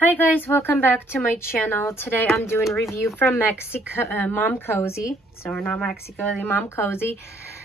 Hi guys, welcome back to my channel. Today I'm doing review from Mexico, uh, Momcozy. So we're not Mexico, Momcozy.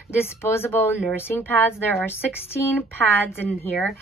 Disposable nursing pads. There are 16 pads in here.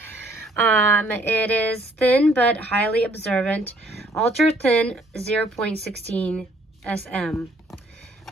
Um, it is thin but highly absorbent. Ultra thin 0.16 cm.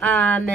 Um,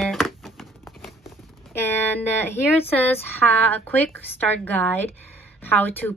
and uh, here it says a quick start guide, how to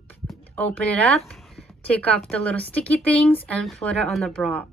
open it up Take off the little sticky things and put it on the bra.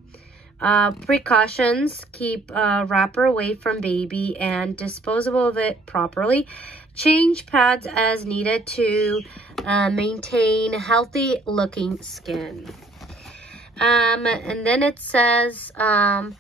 Uh, precautions, keep uh, wrapper away from baby and disposable of it properly. Change pads as needed to uh, maintain healthy looking skin. Um, and then it says um,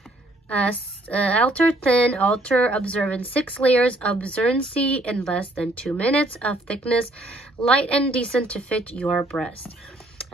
uh, uh, ultra thin, ultra absorbent, six layers, absorbency in less than two minutes of thickness, light and decent to fit your breast.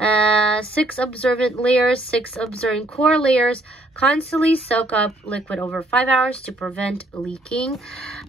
Uh, six absorbent layers, six absorbent core layers. Constantly soak up liquid over five hours to prevent leaking.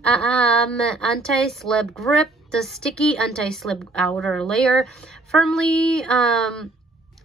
Um, anti-slip grip, the sticky anti-slip outer layer. Firmly, um,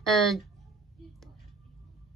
uh,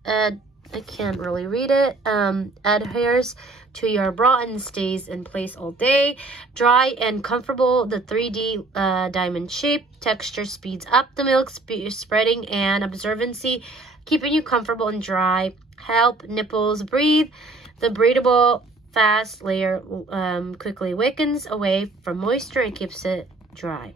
uh, I can't really read it. Um, adheres to your bra and stays in place all day. Dry and comfortable, the 3D uh, diamond shape. Texture speeds up the milk sp spreading and absorbency, keeping you comfortable and dry. Help nipples breathe. The breathable fast layer um, quickly wickens away from moisture and keeps it dry.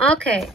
Okay,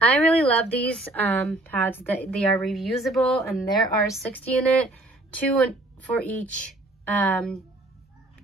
I really love these um, pads. They, they are reusable and there are 60 in it, two for each um,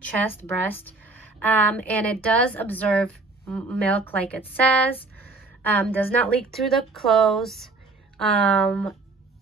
chest, breast. Um, and it does absorb milk like it says. Um, does not leak through the clothes. Um,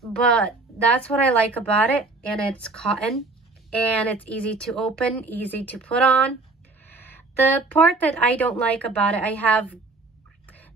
but that's what I like about it. And it's cotton and it's easy to open, easy to put on. The part that I don't like about it, I have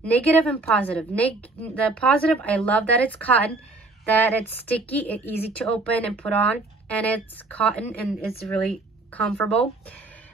negative and positive. Neg the positive, I love that it's cotton, that it's sticky, it's easy to open and put on, and it's cotton and it's really comfortable.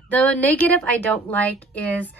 The negative I don't like is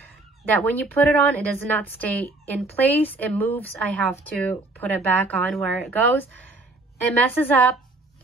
that when you put it on, it does not stay in place. It moves. I have to put it back on where it goes. It messes up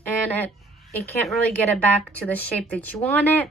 and it, it can't really get it back to the shape that you want it.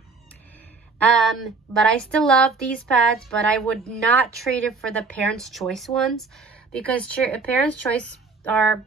Um, but I still love these pads, but I would not trade it for the Parents' Choice ones because Parents' Choice are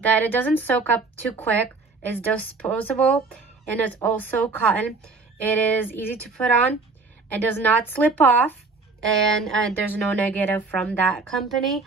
that it doesn't soak up too quick, it's disposable, and it's also cotton. It is easy to put on. It does not slip off, and uh, there's no negative from that company.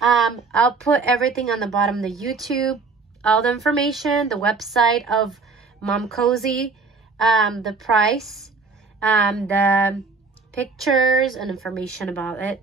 Um, I'll put everything on the bottom, the YouTube, all the information, the website of Momcozy, um, the price, um, the pictures and information about it.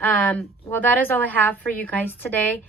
Um, well, that is all I have for you guys today.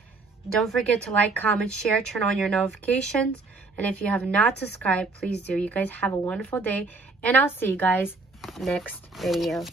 Don't forget to like, comment, share, turn on your notifications. And if you have not subscribed, please do. You guys have a wonderful day. And I'll see you guys next video.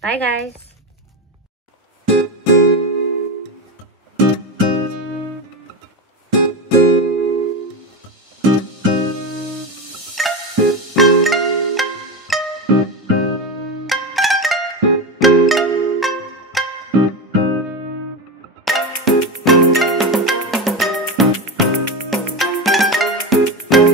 Bye, guys.